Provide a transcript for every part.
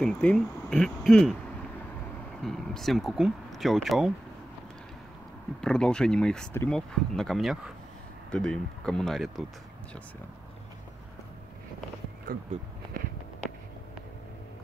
Тым-тым. Всем куку. Чао-чао. Продолжение моих стримов на камнях. Ты в коммунаре тут. Сейчас я... Как бы...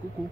Ку-ку.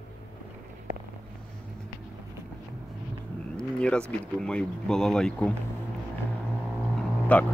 Не разбить бы мою балалайку. Так.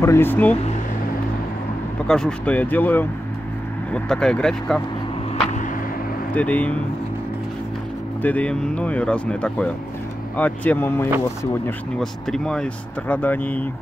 Пролесну. Покажу, что я делаю. Вот такая графика. Тырим. Тырим. Ну и разное такое. А тема моего сегодняшнего стрима и страданий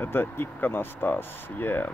это иконостас. Yeah.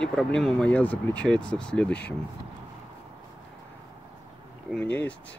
И проблема моя заключается в следующем. У меня есть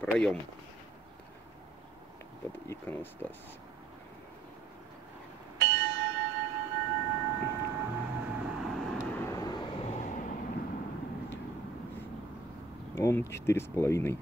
проем под иконостас. Он четыре с половиной.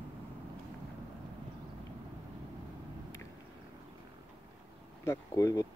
Такой вот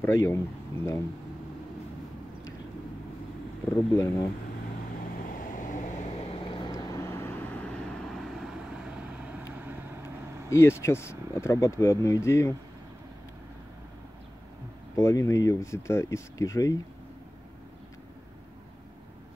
проем, да. Проблема. И я сейчас отрабатываю одну идею. Половина ее взята из кижей.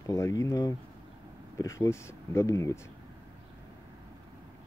Половина пришлось додумывать.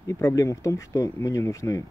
И проблема в том, что мне нужны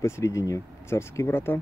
посередине царские врата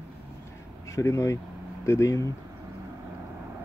шириной ТДН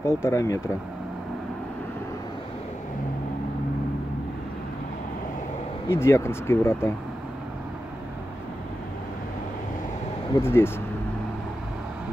полтора метра. И диаконские врата. Вот здесь.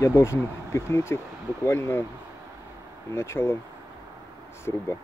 Я должен впихнуть их буквально в начало сруба.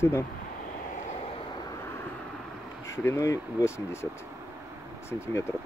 Сюда. Шириной 80 сантиметров.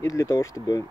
И для того, чтобы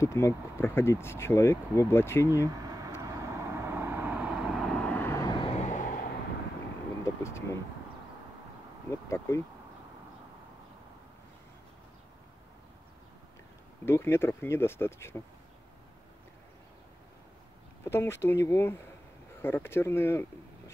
тут мог проходить человек в облачении. Вот, допустим, он вот такой. Двух метров недостаточно. Потому что у него характерная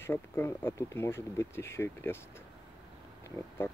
шапка, а тут может быть еще и крест. Вот так.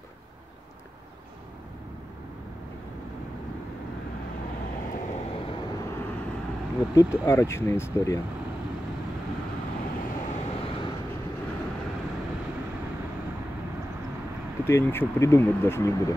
Вот тут арочная история. Тут я ничего придумать даже не буду.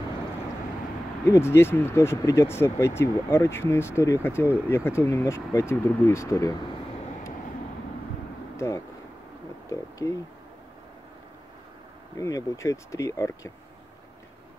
И вот здесь мне тоже придется пойти в арочную историю. Хотел, я хотел немножко пойти в другую историю. Так, это окей. И у меня получается три арки.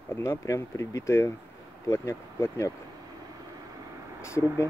Одна прям прибитая плотняк в плотняк к срубу.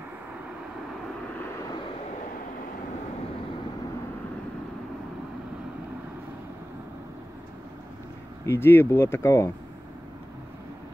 Идея была такова.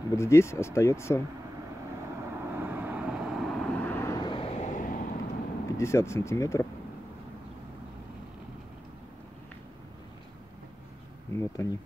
Вот здесь остается 50 сантиметров. Вот они.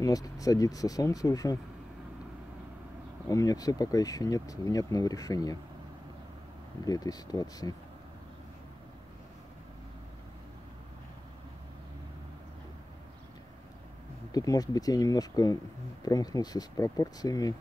У нас тут садится солнце уже. А у меня все пока еще нет внятного решения для этой ситуации. Тут, может быть, я немножко промахнулся с пропорциями.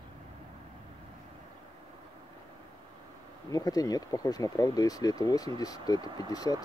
Ну, хотя нет, похоже на правду. Если это 80, то это 50.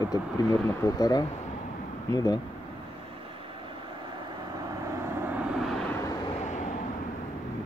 Это примерно полтора. Ну да.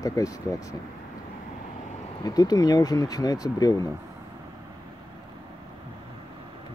такая ситуация. И тут у меня уже начинается бревна.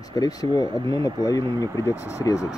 Скорее всего, одно наполовину мне придется срезать.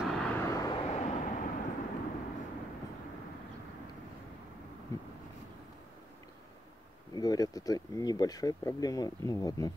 Говорят, это небольшая проблема. Ну ладно.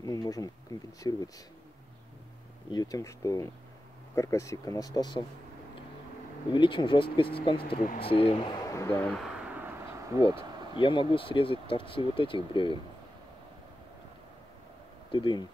Мы можем компенсировать ее тем, что в каркасе иконостаса увеличим жесткость конструкции. Да. Вот. Я могу срезать торцы вот этих бревен. Тыдын.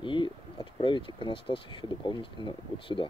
И отправить иконостас еще дополнительно вот сюда.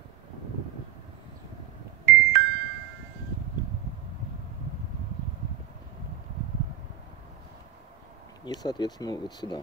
И, соответственно, вот сюда.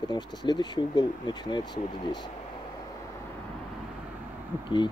Потому что следующий угол начинается вот здесь. Окей.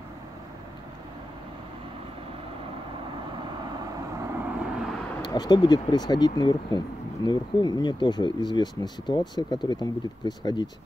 А что будет происходить наверху? Наверху мне тоже известна ситуация, которая там будет происходить.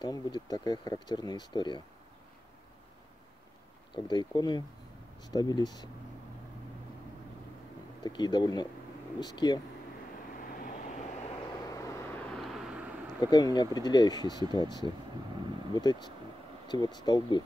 Там будет такая характерная история. Когда иконы ставились такие довольно узкие. Какая у меня определяющая ситуация? Вот эти, эти вот столбы.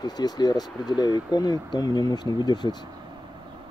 То есть, если я распределяю иконы, то мне нужно выдержать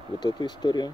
вот эту историю.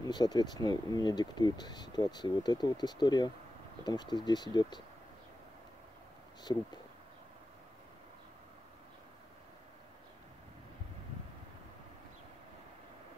Ну, соответственно, у меня диктует ситуацию вот эта вот история, потому что здесь идет сруб.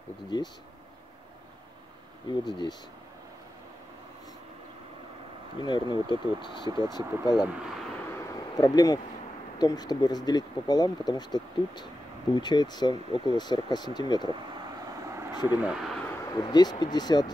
Вот здесь и вот здесь. И, наверное, вот эта вот ситуация пополам. Проблема в том, чтобы разделить пополам, потому что тут получается около 40 сантиметров ширина. Вот здесь 50,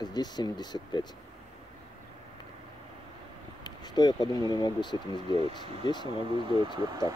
а здесь 75. Что я подумал, я могу с этим сделать? Здесь я могу сделать вот так.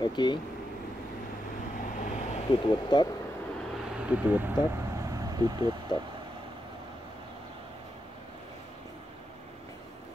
Окей. Тут вот так, тут вот так, тут вот так.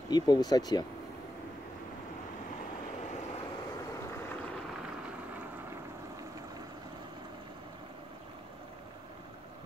и по высоте.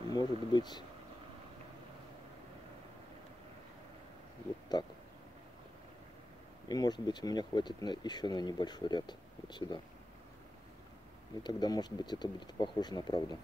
Может быть вот так. И может быть у меня хватит на еще на небольшой ряд вот сюда. И тогда может быть это будет похоже на правду.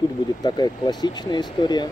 Тут будет такая классичная история.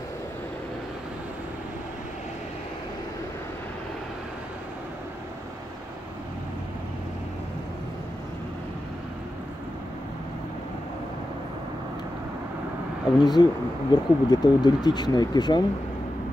А внизу, вверху будет аутентичная кижам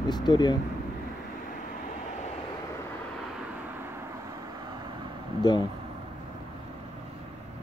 история. Да.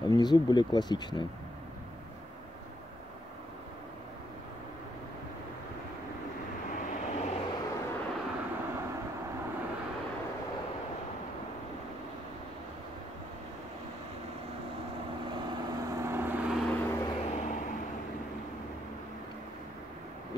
А внизу более классичная.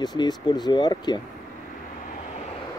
Если я использую арки,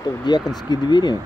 то в диаконские двери,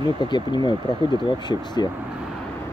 ну, как я понимаю, проходят вообще все,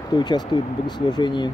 кто участвует в богослужении.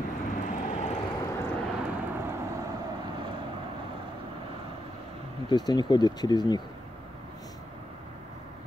То есть они ходят через них.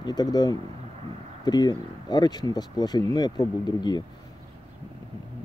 И тогда при арочном расположении, ну, я пробовал другие,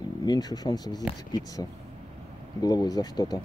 меньше шансов зацепиться головой за что-то.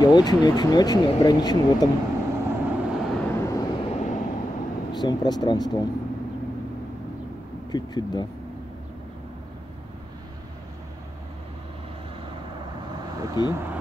Я очень-очень-очень ограничен в этом всем пространством. Чуть-чуть, да. Окей.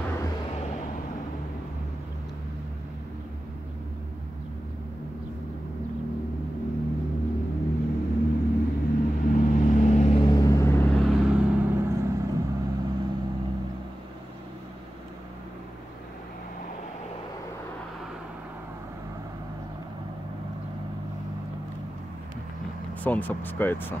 баланс опускается.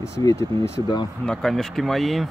И светит мне сюда на камешки мои.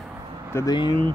Тадин.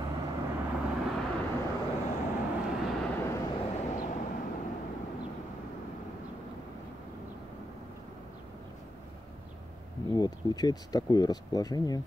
Вот, получается такое расположение.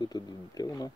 Тут идут бревна.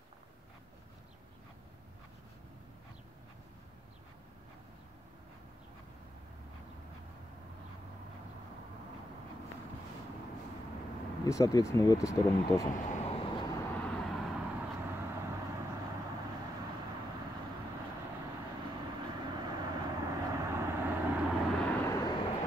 И, соответственно, в эту сторону тоже.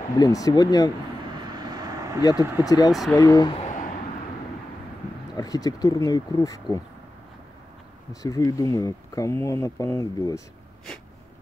Блин, сегодня я тут потерял свою архитектурную кружку. Сижу и думаю, кому она понадобилась.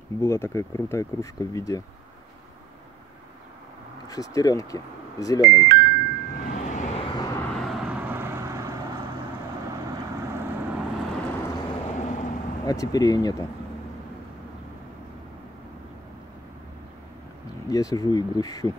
Была такая крутая кружка в виде шестеренки зеленой. А теперь ее нету. Я сижу и грущу.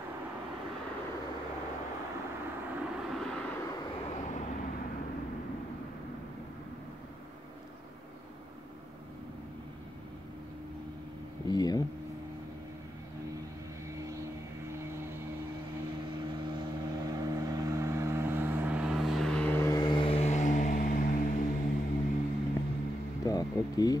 Так, окей.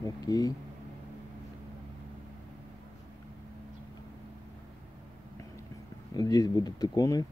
Окей. Вот здесь будут иконы.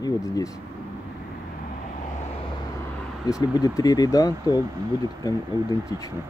И вот здесь. Если будет три ряда, то будет прям аутентично.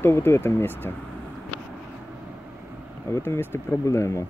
Что вот в этом месте? А в этом месте проблема.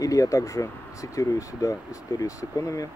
Или я также цитирую сюда историю с иконами,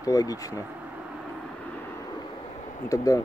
что логично. Ну тогда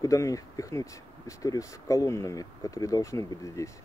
куда мне впихнуть историю с колоннами, которые должны быть здесь?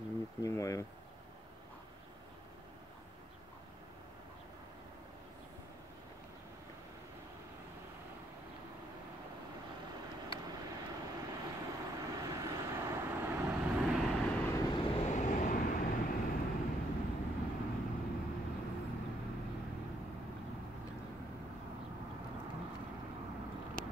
Не понимаю.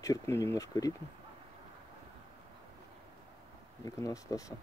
Подчеркну немножко ритм иконостаса.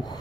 Ух.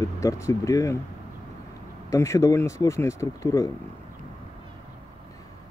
Это торцы бревен. Там еще довольно сложная структура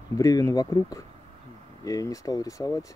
бревен вокруг. Я ее не стал рисовать,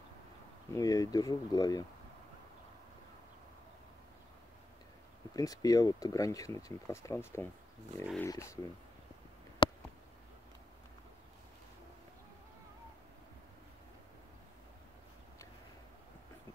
но я ее держу в голове. В принципе, я вот ограничен этим пространством, я ее и рисую.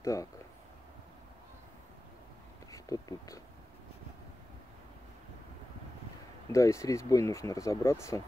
Так. Что тут? Да, и с резьбой нужно разобраться.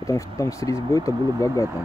Потому что там с резьбой-то было богато.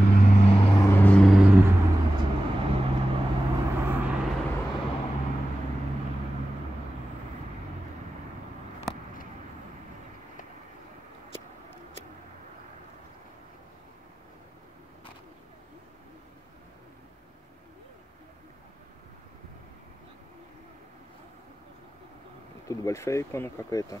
Тут большая икона какая-то.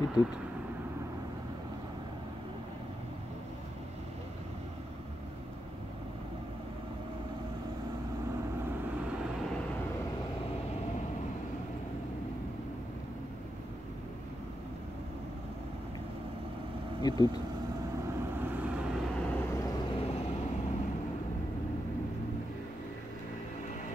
И тут. И тут.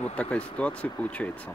Вот такая ситуация получается.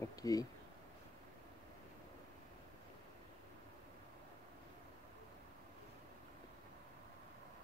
Окей.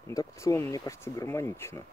Ну так в целом, мне кажется, гармонично.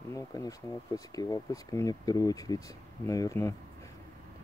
Ну, конечно, вопросики. Вопросики у меня в первую очередь, наверное,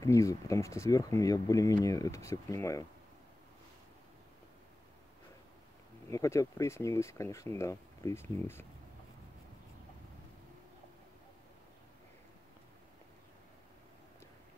к низу, потому что сверху я более-менее это все понимаю. Ну, хотя прояснилось, конечно, да, прояснилось.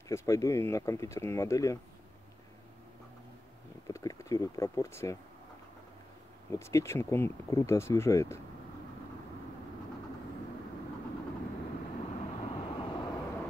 Сейчас пойду и на компьютерной модели подкорректирую пропорции. Вот скетчинг, он круто освежает.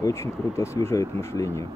Очень круто освежает мышление.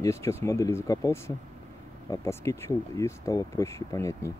Я сейчас в модели закопался, а поскетчил и стало проще понятней.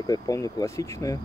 Такая вполне классичная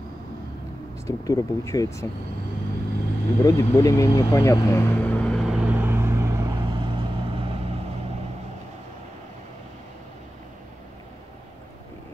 структура получается. И вроде более-менее понятная.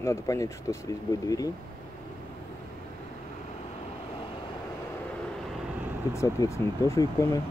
Надо понять, что с резьбой двери. Тут, соответственно, тоже иконы.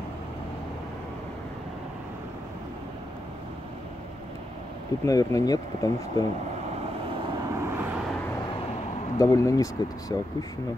Тут, наверное, нет, потому что довольно низко это все опущено.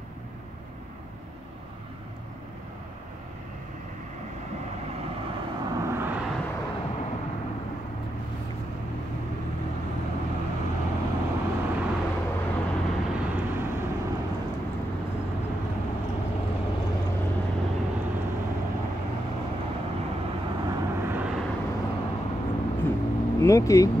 Ну окей.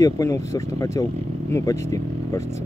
Вроде я понял все, что хотел. Ну, почти, кажется.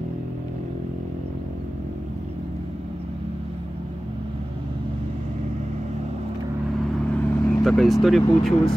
такая история получилась.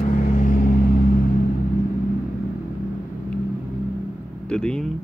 Тыдын.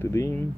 Тыдын.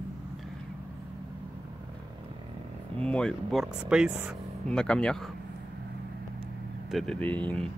Мой workspace на камнях. Тыдын.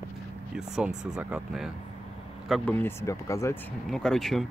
И солнце закатное. Как бы мне себя показать? Ну, короче,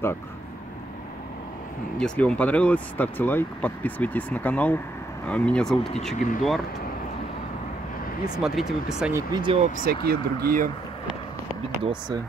так. Если вам понравилось, ставьте лайк, подписывайтесь на канал. А, меня зовут Кичигин Эдуард. И смотрите в описании к видео всякие другие видосы.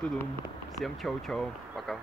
Тудум. Всем чао-чао. Пока.